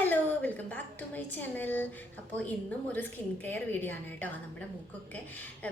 Hello welcome back to my channel അപ്പോൾ ഇന്നും ഒരു സ്കിൻ കെയർ വീഡിയോ ആണ് കേട്ടോ. നമ്മുടെ മൂക്കൊക്കെ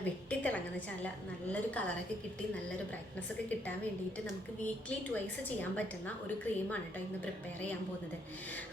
വെട്ടിത്തിളങ്ങുന്ന വെച്ചാൽ നല്ല നല്ലൊരു കളറൊക്കെ കിട്ടി നല്ലൊരു ബ്രൈറ്റ്നസ് ഒക്കെ കിട്ടാൻ വേണ്ടിയിട്ട് നമുക്ക് വീക്ക്ലി ട്വൈസ് ചെയ്യാൻ പറ്റുന്ന ഒരു ക്രീമാണ് കേട്ടോ ഇന്ന് പ്രിപ്പയർ ചെയ്യാൻ പോകുന്നത്.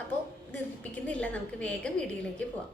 അപ്പോൾ ദീർഘിപ്പിക്കുന്നില്ല നമുക്ക് വേഗം വീഡിയോയിലേക്ക് പോവാം.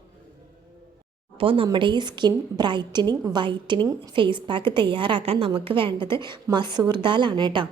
അപ്പോൾ നമ്മുടെ ഈ skin brightening whitening face pack തയ്യാറാക്കാൻ നമുക്ക് വേണ്ടത് മസൂർ ദാലാണ് കേട്ടോ.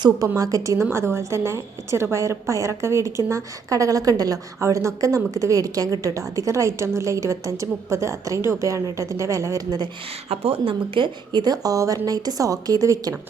സൂപ്പർ മാർക്കറ്റിൽ നിന്നും അതുപോലെ തന്നെ ചെറുപയർ പയറൊക്കെ മേടിക്കുന്ന കടകളൊക്കെ ഉണ്ടല്ലോ. അവിടെ നിന്നൊക്കെ നമുക്കിത് മേടിക്കാൻ കിട്ടും കേട്ടോ അധികം റേറ്റ് ഒന്നുമില്ല. ഇരുപത്തഞ്ച് മുപ്പത് അത്രയും രൂപയാണ് കേട്ടോ ഇതിന്റെ വില വരുന്നത്. അപ്പോൾ നമുക്ക് ഇത് ഓവർനൈറ്റ് സോക്ക് ചെയ്ത് വെക്കണം.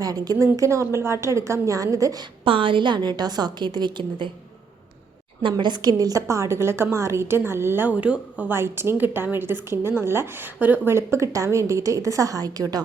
വേണമെങ്കിൽ നിങ്ങൾക്ക് നോർമൽ വാട്ടർ എടുക്കാം. ഞാനിത് പാലിലാണ് കേട്ടോ സോക്ക് ചെയ്ത് വെക്കുന്നത്. നമ്മുടെ സ്കിന്നിലത്തെ പാടുകളൊക്കെ മാറിയിട്ട് നല്ല ഒരു വൈറ്റനിങ് കിട്ടാൻ വേണ്ടിയിട്ട് സ്കിന്ന് നല്ല ഒരു വെളുപ്പ് കിട്ടാൻ വേണ്ടിയിട്ട് ഇത് സഹായിക്കും കേട്ടോ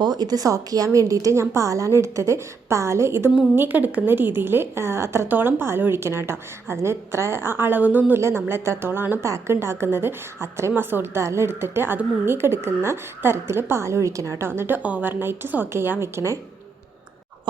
അപ്പോൾ ഇത് സോക്ക് ചെയ്യാൻ വേണ്ടിയിട്ട് ഞാൻ പാലാണ് എടുത്തത്. പാൽ ഇത് മുങ്ങിക്കെടുക്കുന്ന രീതിയിൽ അത്രത്തോളം പാൽ ഒഴിക്കണം കേട്ടോ. അതിന് ഇത്ര അളവെന്നൊന്നുമില്ല നമ്മൾ എത്രത്തോളമാണ് പാക്ക് ഉണ്ടാക്കുന്നത്. അത്രയും മസൂർ ദാൽ എടുത്തിട്ട് അത് മുങ്ങിക്കെടുക്കുന്ന തരത്തിൽ പാൽ ഒഴിക്കണം കേട്ടോ. എന്നിട്ട് ഓവർനൈറ്റ് സോക്ക് ചെയ്യാൻ വെക്കണേ.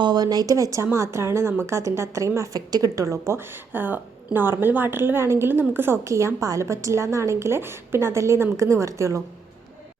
ഓവർനൈറ്റ് വെച്ചാൽ മാത്രമാണ് നമുക്ക് അതിന്റെ അത്രയും എഫക്റ്റ് കിട്ടുള്ളൂ. അപ്പോൾ നോർമൽ വാട്ടറിൽ വേണമെങ്കിൽ നമുക്ക് സോക്ക് ചെയ്യാം. പാൽ പറ്റില്ല എന്നാണെങ്കിൽ പിന്നെ അതല്ലേ നമുക്ക് നിവർത്തിയുള്ളൂ.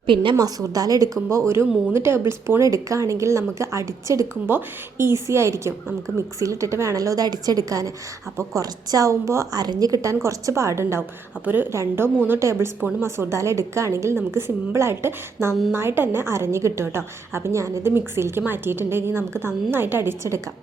പിന്നെ മസൂർ ദാൽ എടുക്കുമ്പോൾ ഒരു മൂന്ന് ടേബിൾ സ്പൂൺ എടുക്കുകയാണെങ്കിൽ നമുക്ക് അടിച്ചെടുക്കുമ്പോൾ ഈസി ആയിരിക്കും. നമുക്ക് മിക്സിയിൽ ഇട്ടിട്ട് വേണമല്ലോ അത് അടിച്ചെടുക്കാൻ. അപ്പോൾ കുറച്ചാവുമ്പോൾ അരഞ്ഞ് കിട്ടാൻ കുറച്ച് പാടുണ്ടാവും. അപ്പോൾ ഒരു രണ്ടോ മൂന്നോ ടേബിൾ സ്പൂൺ മസൂർ ദാൽ എടുക്കുകയാണെങ്കിൽ നമുക്ക് സിമ്പിളായിട്ട് നന്നായിട്ട് തന്നെ അരഞ്ഞ് കിട്ടും കേട്ടോ. അപ്പോൾ ഞാനിത് മിക്സിയിലേക്ക് മാറ്റിയിട്ടുണ്ട്. ഇനി നമുക്ക് നന്നായിട്ട് അടിച്ചെടുക്കാം.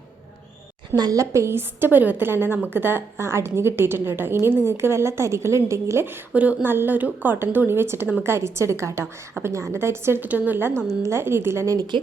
നല്ല പേസ്റ്റ് പരുവത്തിൽ തന്നെ നമുക്കിത് അടിഞ്ഞ് കിട്ടിയിട്ടുണ്ട് കേട്ടോ. ഇനി നിങ്ങൾക്ക് വല്ല തരികളുണ്ടെങ്കിൽ ഒരു നല്ലൊരു കോട്ടൺ തുണി വെച്ചിട്ട് നമുക്ക് അരിച്ചെടുക്കാം കേട്ടോ. അപ്പോൾ ഞാനത് അരിച്ചെടുത്തിട്ടൊന്നുമില്ല നല്ല രീതിയിൽ തന്നെ എനിക്ക്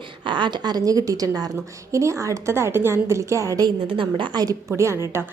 അരഞ്ഞു കിട്ടിയിട്ടുണ്ടായിരുന്നു. ഇനി അടുത്തതായിട്ട് ഞാൻ ഇതിലേക്ക് ആഡ് ചെയ്യുന്നത് നമ്മുടെ അരിപ്പൊടിയാണ് കേട്ടോ.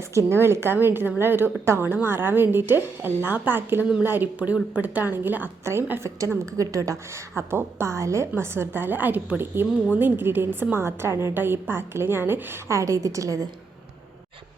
സ്കിന്ന് വെളുക്കാൻ വേണ്ടി നമ്മളെ ഒരു ടോണ് മാറാൻ വേണ്ടിയിട്ട് എല്ലാ പാക്കിലും നമ്മൾ അരിപ്പൊടി ഉൾപ്പെടുത്തുകയാണെങ്കിൽ അത്രയും എഫക്റ്റ് നമുക്ക് കിട്ടും കേട്ടോ. അപ്പോൾ പാൽ മസൂർ ദാൽ അരിപ്പൊടി ഈ മൂന്ന് ഇൻഗ്രീഡിയൻസ് മാത്രമാണ് കേട്ടോ ഈ പാക്കിൽ ഞാൻ ആഡ് ചെയ്തിട്ടുള്ളത്.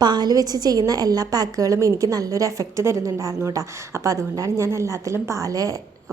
പാൽ വെച്ച് ചെയ്യുന്ന എല്ലാ പാക്കുകളും എനിക്ക് നല്ലൊരു എഫക്റ്റ് തരുന്നുണ്ടായിരുന്നു കേട്ടോ. അപ്പോൾ അതുകൊണ്ടാണ് ഞാൻ എല്ലാത്തിലും പാൽ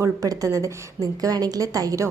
ഉൾപ്പെടുത്തുന്നത്. നിങ്ങൾക്ക് വേണമെങ്കിൽ തൈരോ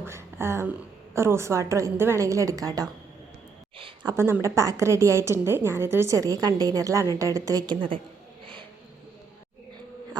റോസ് വാട്ടറോ എന്ത് വേണമെങ്കിലും എടുക്കാം കേട്ടോ. അപ്പോൾ നമ്മുടെ പാക്ക് റെഡി ആയിട്ടുണ്ട്. ഞാനിതൊരു ചെറിയ കണ്ടെയ്നറിലാണ് കേട്ടോ എടുത്ത് വെക്കുന്നത്.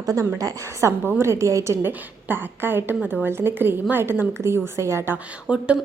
അപ്പോൾ നമ്മുടെ സംഭവം റെഡി ആയിട്ടുണ്ട്. പാക്കായിട്ടും അതുപോലെ തന്നെ ക്രീമായിട്ടും നമുക്കിത് യൂസ് ചെയ്യാം കേട്ടോ. ഒട്ടും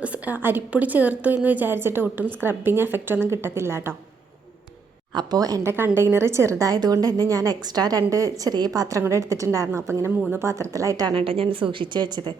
അരിപ്പൊടി ചേർത്തു എന്ന് വിചാരിച്ചിട്ട് ഒട്ടും സ്ക്രബിങ് എഫക്റ്റ് ഒന്നും കിട്ടത്തില്ല കേട്ടോ. അപ്പോൾ എന്റെ കണ്ടെയ്നർ ചെറുതായതുകൊണ്ട് തന്നെ ഞാൻ എക്സ്ട്രാ രണ്ട് ചെറിയ പാത്രം കൂടെ എടുത്തിട്ടുണ്ടായിരുന്നു. അപ്പോൾ ഇങ്ങനെ മൂന്ന് പാത്രത്തിലായിട്ടാണ് കേട്ടോ ഞാൻ സൂക്ഷിച്ച് വെച്ചത്.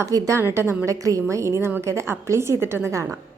അപ്പോൾ ഇതാണ് കേട്ടോ നമ്മുടെ ക്രീം. ഇനി നമുക്കത് അപ്ലൈ ചെയ്തിട്ടൊന്ന് കാണാം.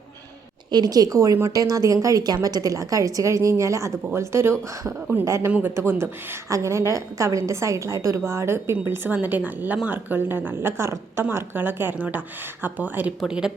എനിക്ക് കോഴിമുട്ടയൊന്നും അധികം കഴിക്കാൻ പറ്റത്തില്ല. കഴിച്ചു കഴിഞ്ഞ് കഴിഞ്ഞാൽ അതുപോലത്തെ ഒരു ഉണ്ട എന്റെ മുഖത്ത് പൊന്തും. അങ്ങനെ എന്റെ കവിളിന്റെ സൈഡിലായിട്ട് ഒരുപാട് പിമ്പിൾസ് വന്നിട്ട് നല്ല മാർക്കുകളുണ്ടായിരുന്നു നല്ല കറുത്ത മാർക്കുകളൊക്കെ ആയിരുന്നു കേട്ടോ. അപ്പോൾ അരിപ്പൊടിയുടെ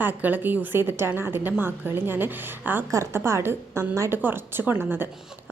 പാക്കുകളൊക്കെ യൂസ് ചെയ്തിട്ടാണ് അതിന്റെ മാർക്കുകൾ ഞാൻ ആ കറുത്ത പാട് നന്നായിട്ട് കുറച്ച് കൊണ്ടുവന്നത്.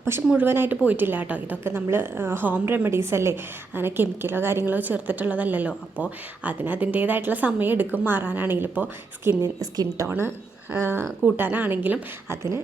പക്ഷെ മുഴുവനായിട്ട് പോയിട്ടില്ല കേട്ടോ. ഇതൊക്കെ നമ്മൾ ഹോം റെമഡീസ് അല്ലേ? അങ്ങനെ കെമിക്കലോ കാര്യങ്ങളോ ചേർത്തിട്ടുള്ളതല്ലല്ലോ. അപ്പോൾ അതിന് അതിന്റേതായിട്ടുള്ള സമയം എടുക്കും മാറാനാണെങ്കിൽ. ഇപ്പോൾ സ്കിന്നിൻ സ്കിൻ ടോണ് കൂട്ടാനാണെങ്കിലും അതിന്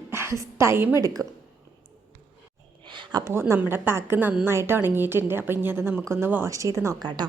ടൈം എടുക്കും. അപ്പോൾ നമ്മുടെ പാക്ക് നന്നായിട്ട് ഉണങ്ങിയിട്ടുണ്ട്. അപ്പോൾ ഇനി അത് നമുക്കൊന്ന് വാഷ് ചെയ്ത് നോക്കാം കേട്ടോ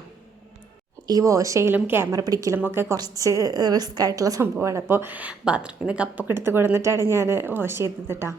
ഈ വാഷ് ചെയ്യലും ക്യാമറ പിടിക്കലും ഒക്കെ കുറച്ച് റിസ്ക് ആയിട്ടുള്ള സംഭവമാണ്. അപ്പോൾ ബാത്റൂമിൽ നിന്ന് കപ്പൊക്കെ എടുത്ത് കൊടുത്തിട്ടാണ് ഞാൻ വാഷ് ചെയ്തത് കേട്ടോ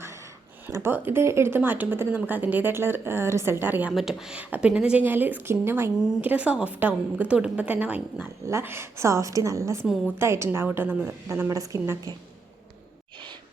അപ്പോൾ ഇത് എടുത്ത് മാറ്റുമ്പോൾ തന്നെ നമുക്ക് അതിന്റേതായിട്ടുള്ള റിസൾട്ട് അറിയാൻ പറ്റും. പിന്നെ എന്ന് വെച്ച് കഴിഞ്ഞാൽ സ്കിന്ന് ഭയങ്കര സോഫ്റ്റ് ആവും. നമുക്ക് തൊടുമ്പോൾ തന്നെ നല്ല സോഫ്റ്റ് നല്ല സ്മൂത്ത് ആയിട്ടുണ്ടാവും കേട്ടോ നമ്മൾ നമ്മുടെ സ്കിന്നൊക്കെ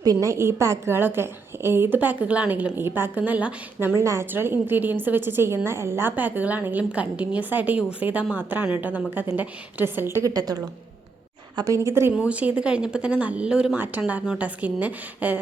പിന്നെ ഈ പാക്കുകളൊക്കെ ഏത് പാക്കുകളാണെങ്കിലും ഈ പാക്ക് എന്നല്ല നമ്മൾ നാച്ചുറൽ ഇൻഗ്രീഡിയൻസ് വെച്ച് ചെയ്യുന്ന എല്ലാ പാക്കുകളാണെങ്കിലും കണ്ടിന്യൂസ് ആയിട്ട് യൂസ് ചെയ്താൽ മാത്രമാണ് കേട്ടോ നമുക്ക് അതിന്റെ റിസൾട്ട് കിട്ടത്തുള്ളൂ. അപ്പോൾ എനിക്കിത് റിമൂവ് ചെയ്ത് കഴിഞ്ഞപ്പോൾ തന്നെ നല്ലൊരു മാറ്റം ഉണ്ടായിരുന്നു കേട്ടോ സ്കിന്ന്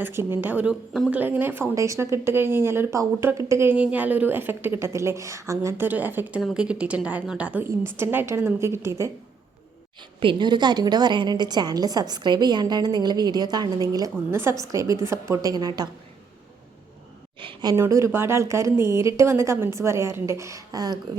സ്കിന്നിന്റെ ഒരു നമുക്ക് ഇങ്ങനെ ഫൗണ്ടേഷനൊക്കെ ഇട്ട് കഴിഞ്ഞ് കഴിഞ്ഞാൽ ഒരു പൗഡറൊക്കെ ഇട്ട് കഴിഞ്ഞ് കഴിഞ്ഞാൽ ഒരു എഫക്റ്റ് കിട്ടത്തില്ലേ? അങ്ങനത്തെ ഒരു എഫക്റ്റ് നമുക്ക് കിട്ടിയിട്ടുണ്ടായിരുന്നു കേട്ടോ അത് ഇൻസ്റ്റന്റ് ആയിട്ടാണ് നമുക്ക് കിട്ടിയത്. പിന്നെ ഒരു കാര്യം കൂടെ പറയാനുണ്ട്. ചാനൽ സബ്സ്ക്രൈബ് ചെയ്യാണ്ടാണ് നിങ്ങൾ വീഡിയോ കാണുന്നതെങ്കിൽ ഒന്ന് സബ്സ്ക്രൈബ് ചെയ്ത് സപ്പോർട്ട് ചെയ്യണം കേട്ടോ എന്നോട് ഒരുപാട് ആൾക്കാർ നേരിട്ട് വന്ന് കമൻസ് പറയാറുണ്ട്.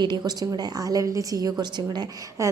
വീഡിയോ കുറച്ചും കൂടെ ആ ലെവലിൽ ചെയ്യൂ കുറച്ചും കൂടെ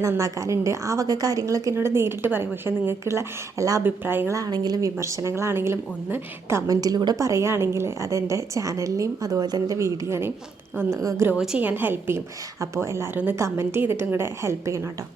നന്നാക്കാനുണ്ട്. ആ വക കാര്യങ്ങളൊക്കെ എന്നോട് നേരിട്ട് പറയും. പക്ഷേ നിങ്ങൾക്കുള്ള എല്ലാ അഭിപ്രായങ്ങളാണെങ്കിലും വിമർശനങ്ങളാണെങ്കിലും ഒന്ന് കമന്റിലൂടെ പറയുകയാണെങ്കിൽ അതെന്റെ ചാനലിനെയും അതുപോലെ തന്നെ എന്റെ വീഡിയോനെയും ഒന്ന് ഗ്രോ ചെയ്യാൻ ഹെൽപ്പ് ചെയ്യും. അപ്പോൾ എല്ലാവരും ഒന്ന് കമന്റ് ചെയ്തിട്ടും കൂടെ ഹെൽപ്പ് ചെയ്യണം കേട്ടോ.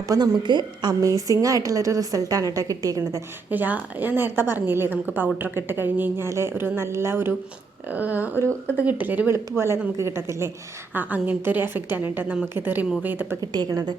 അപ്പോൾ നമുക്ക് അമേസിങ് ആയിട്ടുള്ളൊരു റിസൾട്ടാണ് കേട്ടോ കിട്ടിയിരിക്കുന്നത് ഞാൻ നേരത്തെ പറഞ്ഞില്ലേ നമുക്ക് പൗഡറൊക്കെ ഇട്ട് കഴിഞ്ഞ് കഴിഞ്ഞാൽ ഒരു നല്ല ഒരു ഒരു ഇത് കിട്ടില്ല ഒരു വെളുപ്പ് പോലെ നമുക്ക് കിട്ടത്തില്ലേ? ആ അങ്ങനത്തെ ഒരു എഫക്റ്റാണ് കേട്ടോ നമുക്കിത് റിമൂവ് ചെയ്തപ്പോൾ കിട്ടിയേക്കുന്നത്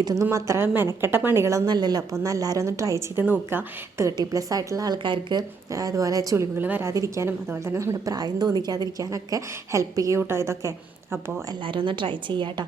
ഇതൊന്നും അത്ര മെനക്കെട്ട പണികളൊന്നും അല്ലല്ലോ. അപ്പോൾ ഒന്ന് എല്ലാവരും ഒന്ന് ട്രൈ ചെയ്ത് നോക്കുക തേർട്ടി പ്ലസ് ആയിട്ടുള്ള ആൾക്കാർക്ക് അതുപോലെ ചുളിവുകൾ വരാതിരിക്കാനും അതുപോലെ തന്നെ നമ്മുടെ പ്രായം തോന്നിക്കാതിരിക്കാനൊക്കെ ഹെൽപ്പ് ചെയ്യൂട്ടോ ഇതൊക്കെ. അപ്പോൾ എല്ലാവരും ഒന്ന് ട്രൈ ചെയ്യുക കേട്ടോ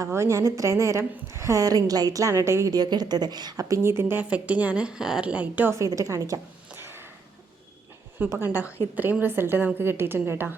അപ്പോൾ ഞാൻ ഇത്രയും നേരം റിംഗ് ലൈറ്റിലാണ് കേട്ടോ ഈ വീഡിയോ ഒക്കെ എടുത്തത്. അപ്പോൾ ഇനി ഇതിന്റെ എഫക്റ്റ് ഞാൻ ലൈറ്റ് ഓഫ് ചെയ്തിട്ട് കാണിക്കാം. ഇപ്പോൾ കണ്ടോ ഇത്രയും റിസൾട്ട് നമുക്ക് കിട്ടിയിട്ടുണ്ട് കേട്ടോ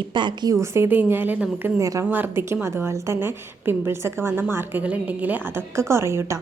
ഈ പാക്ക് യൂസ് ചെയ്ത് കഴിഞ്ഞാൽ നമുക്ക് നിറം വർദ്ധിക്കും. അതുപോലെ തന്നെ പിമ്പിൾസൊക്കെ വന്ന മാർക്കുകൾ ഉണ്ടെങ്കിൽ അതൊക്കെ കുറയും കേട്ടോ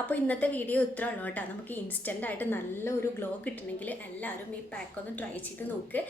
അപ്പോൾ ഇന്നത്തെ വീഡിയോ ഇത്ര ഉള്ളൂ കേട്ടോ. നമുക്ക് ഇൻസ്റ്റന്റ് ആയിട്ട് നല്ലൊരു ഗ്ലോ കിട്ടണമെങ്കിൽ എല്ലാവരും ഈ പാക്ക് ഒന്ന് ട്രൈ ചെയ്ത് നോക്ക്.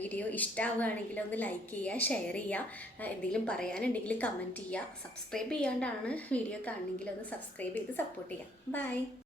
വീഡിയോ ഇഷ്ടമാവുകയാണെങ്കിൽ ഒന്ന് ലൈക്ക് ചെയ്യുക ഷെയർ ചെയ്യുക. എന്തെങ്കിലും പറയാനുണ്ടെങ്കിൽ കമന്റ് ചെയ്യുക. സബ്സ്ക്രൈബ് ചെയ്യാണ്ടാണ് വീഡിയോ കാണണമെങ്കിൽ ഒന്ന് സബ്സ്ക്രൈബ് ചെയ്ത് സപ്പോർട്ട് ചെയ്യുക. ബൈ